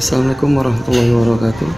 Assalamualaikum warahmatullahi wabarakatuh.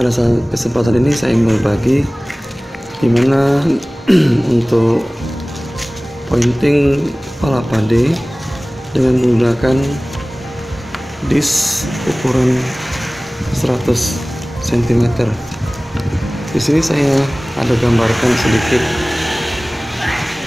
Pada saat kesempatan ini saya ingin berbagi gimana untuk pointing palapa D dengan menggunakan disk ukuran 100 cm. Di sini saya ada gambarkan sedikit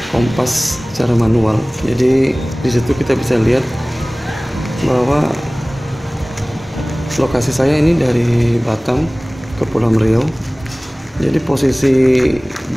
kompas secara manual. Jadi di situ kita bisa lihat bahwa lokasi saya ini dari Batam ke Pulau Riau. Jadi posisi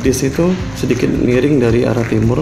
di situ sedikit miring dari arah timur.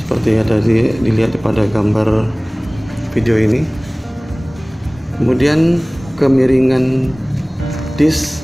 Seperti ada di, dilihat pada gambar video ini. Kemudian kemiringan dis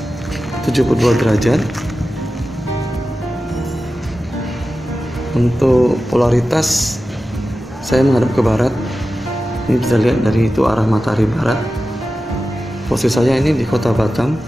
72 derajat. Untuk polaritas saya menghadap ke barat. Ini bisa lihat dari itu arah matahari barat posisi saya ini di kota Batam.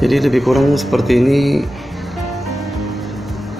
Jadi lebih kurang seperti ini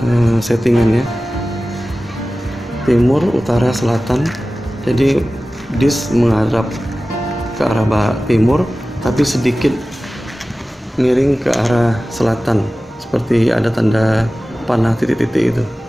uh, settingannya. Timur utara selatan. Jadi dis menghadap ke arah timur tapi sedikit miring ke arah selatan. Seperti ada tanda panah titik-titik itu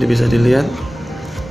jadi bisa dilihat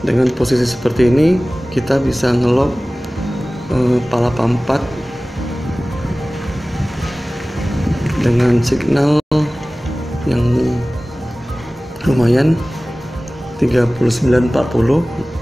dengan posisi seperti ini kita bisa ngelok eh, pala pampat dengan signal yang lumayan 3940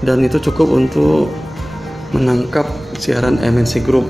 dan itu cukup untuk menangkap siaran MNC Group.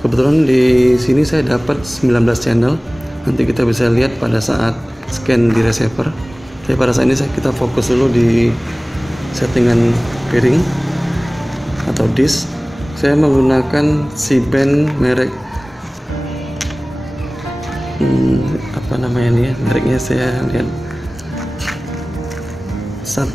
Kebetulan di sini saya dapat 19 channel. Nanti kita bisa lihat pada saat scan di receiver tapi pada saat ini kita fokus dulu di settingan piring atau disk. Saya menggunakan si band merek hmm, apa namanya ini ya? Mereknya saya lihat. Sat.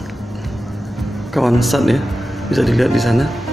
Kawan sat ya. Bisa dilihat di sana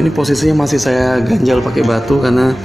ini posisinya masih saya ganjal pakai batu karena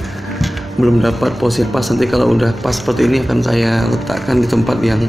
belum dapat posisi pas. Nanti kalau udah pas seperti ini akan saya letakkan di tempat yang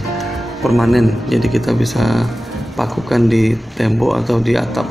permanen. Jadi kita bisa pakukan di tembok atau di atap.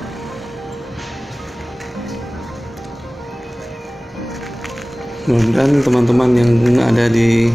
Mudah-mudahan teman-teman yang ada di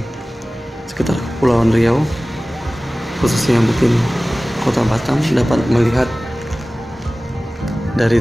sekitar Kepulauan Riau khususnya mungkin kota Batam dapat melihat dari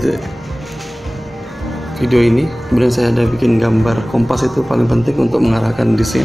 video ini. Kemudian saya ada bikin gambar kompas itu paling penting untuk mengarahkan disknya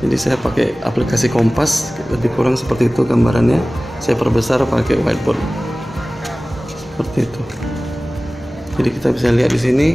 jadi saya pakai aplikasi kompas lebih kurang seperti itu gambarannya. Saya perbesar pakai whiteboard. Seperti itu. Jadi kita bisa lihat di sini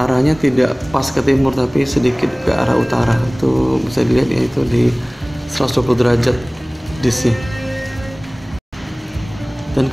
arahnya tidak pas ke timur tapi sedikit ke arah utara. Itu bisa dilihat ya itu di 120 derajat disknya dan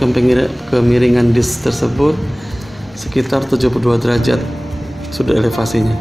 kemiringan disk tersebut sekitar 72 derajat sudah elevasinya.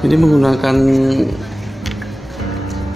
Ini menggunakan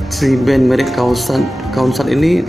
si band merek Kausan Kausan ini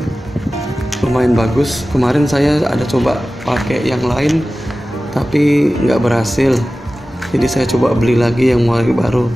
lumayan bagus. Kemarin saya ada coba pakai yang lain tapi nggak berhasil. Jadi saya coba beli lagi yang mulai baru.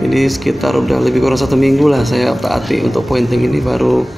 Ini sekitar udah lebih kurang satu minggu lah saya taati untuk pointing ini baru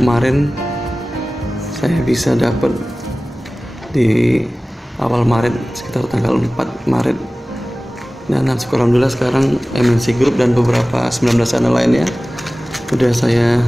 kemarin saya bisa dapat di awal Maret sekitar tanggal 4 Maret. Dan alhamdulillah sekarang MNC Group dan beberapa 19 channel lainnya udah saya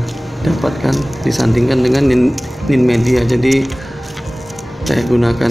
dapatkan disandingkan dengan Nin, Nin Media. Jadi saya gunakan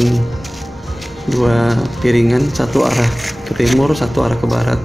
dua piringan satu arah ke timur satu arah ke barat.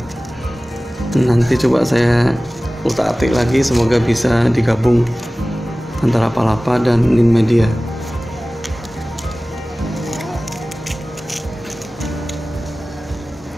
Nanti coba saya utak atik lagi semoga bisa digabung antara Palapa dan Nin Media.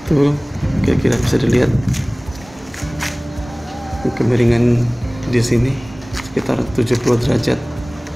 Tuh, kira-kira bisa dilihat kemiringan di sini sekitar 70 derajat.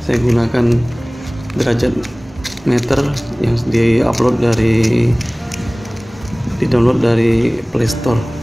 Saya gunakan derajat meter yang di-upload dari di-download dari Play Store.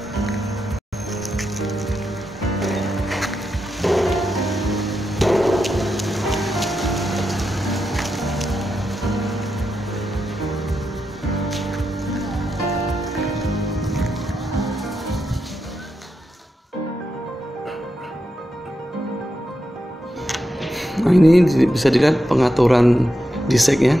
Ini bisa dilihat pengaturan diseknya.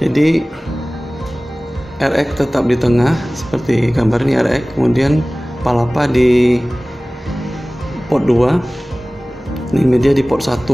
Jadi RX tetap di tengah seperti gambar ini RX kemudian palapa di port 2 ini media di port 1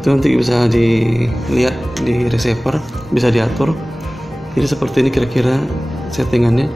itu nanti bisa dilihat di receiver bisa diatur. Jadi seperti ini kira-kira settingannya.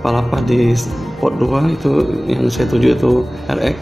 Palapa di port 2 itu yang saya tuju itu RX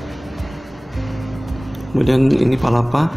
kemudian ini palapa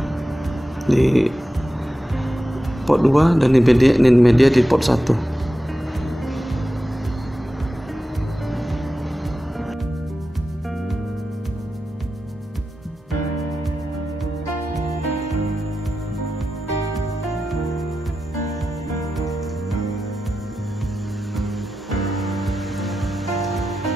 di port 2 dan media, media di port 1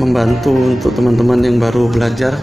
membantu untuk teman-teman yang baru belajar.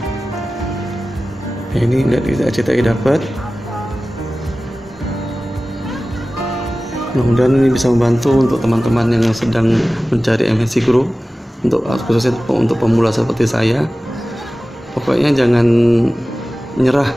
Ini lihat di ACTI dapat. Mudah-mudahan ini bisa membantu untuk teman-teman yang sedang mencari MSC Group untuk khususnya untuk pemula seperti saya. Pokoknya jangan nyerah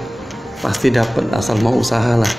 pasti dapat asal mau usaha lah.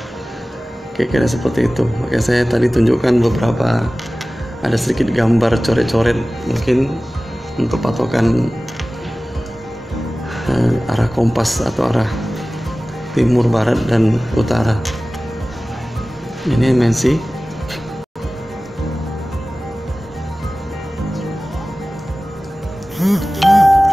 Kira-kira seperti itu. Makanya saya tadi tunjukkan beberapa ada sedikit gambar coret-coret mungkin untuk patokan uh, arah kompas atau arah timur barat dan utara. Ini MNC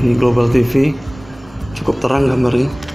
ini global TV cukup terang gambarnya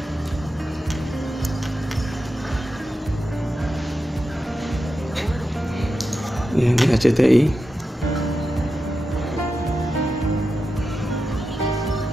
ya ini ACTI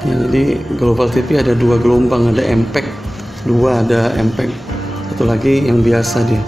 ya, jadi Global TV ada dua gelombang ada impact dua ada impact satu lagi yang biasa dia.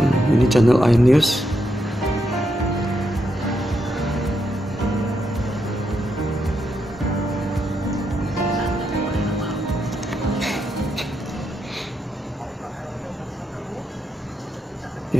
Hmm, ini channel iNews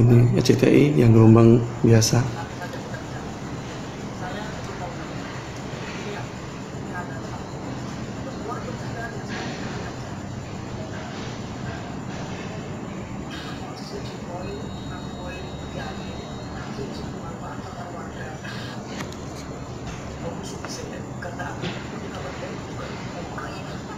ini RCTI yang gelombang biasa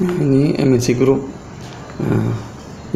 ini MNC Group. Nah,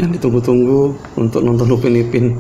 yang ditunggu-tunggu untuk nonton Upin Ipin.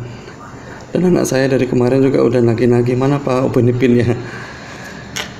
Dan anak saya dari kemarin juga udah nagi-nagi mana pak Upin Ipin ya?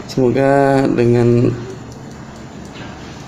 Semoga dengan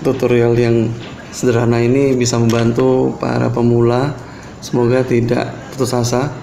tutorial yang sederhana ini bisa membantu para pemula. Semoga tidak putus asa.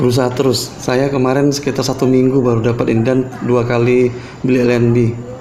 Berusaha terus. Saya kemarin sekitar satu minggu baru dapat ini dan dua kali beli LNB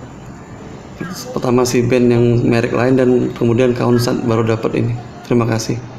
pertama si band yang merek lain dan kemudian Kaunsat baru dapat ini. Terima kasih